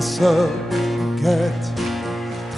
se guette,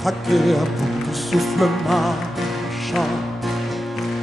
traqué à bout de souffle machin,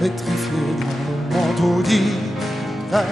pétrifié dans le manteau d'hiver,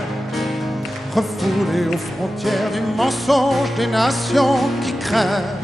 refoulé aux frontières du mensonge des nations qui craignent,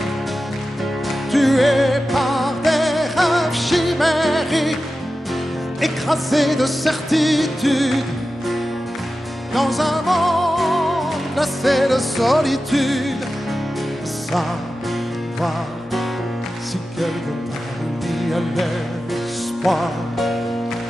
tué par des rêves chimériques, écrasé de certitude dans un monde glacé de solitude. Si quelque part il y a l'espoir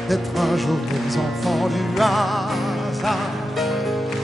d'être un jour les enfants du hasard.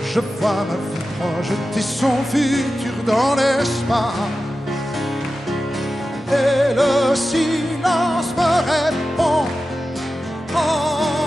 Je vois ma vie projeter son futur dans l'espace. Et le silence me répond en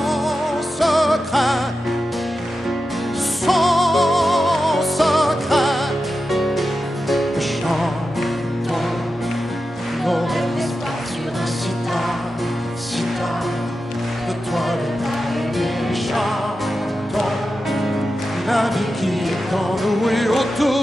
gone away or to.